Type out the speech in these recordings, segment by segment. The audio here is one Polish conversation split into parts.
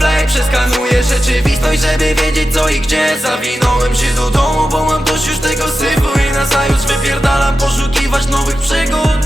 play. Przeskanuję rzeczywistość, żeby wiedzieć co i gdzie. Zawinąłem się do domu, bo mam dość już tego syfu. I na zajutrz wypierdalam poszukiwać nowych przygód.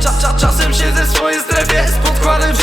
Cza, cza, Czasem siedzę w swojej strefie z podkładem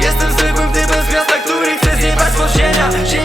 Jestem zwykłym typem z miasta, który chce zjebać z ziemia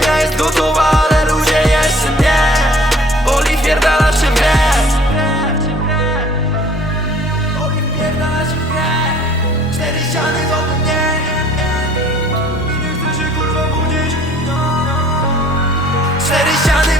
Cztery ściany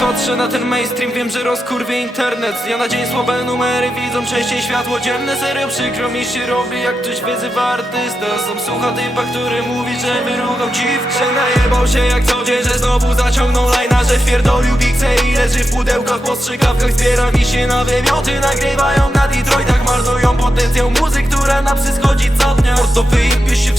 patrzę na ten mainstream wiem, że rozkurwie internet. Z dnia na dzień słabe numery widzą częściej światło dzienne. Serio przykro mi się robi jak ktoś wyzywa artysta. Są słucha typa, który mówi, że wyruchał dziwkę. Że najebał się jak co dzień, że znowu zaciągnął lajna Że wpierdolił bikce i leży w pudełkach. Po strzykawkach Zbiera mi się na wymioty, nagrywają na Detroitach Marnują potencjał muzyk, która na psy schodzi co dnia Mordo wyjebie się w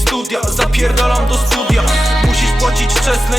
studia, zapierdalam do studia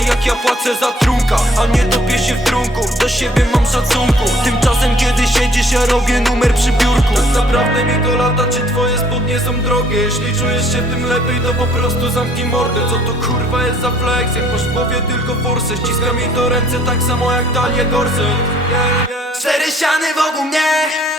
Jak ja płacę za trunka A nie topię się w trunku, do siebie mam szacunku. Tymczasem kiedy siedzisz ja robię numer przy biurku. Tak naprawdę mi to lata, czy twoje spodnie są drogie? Jeśli czujesz się tym lepiej to po prostu zamknij mordę. Co to kurwa jest za flex, jak masz w głowie tylko forsę Ściska mi to ręce tak samo jak talie gorset Cztery ściany wokół mnie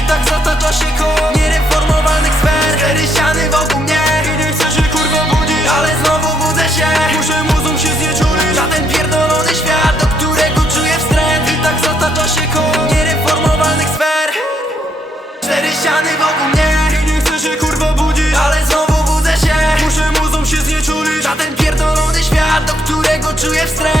extremo.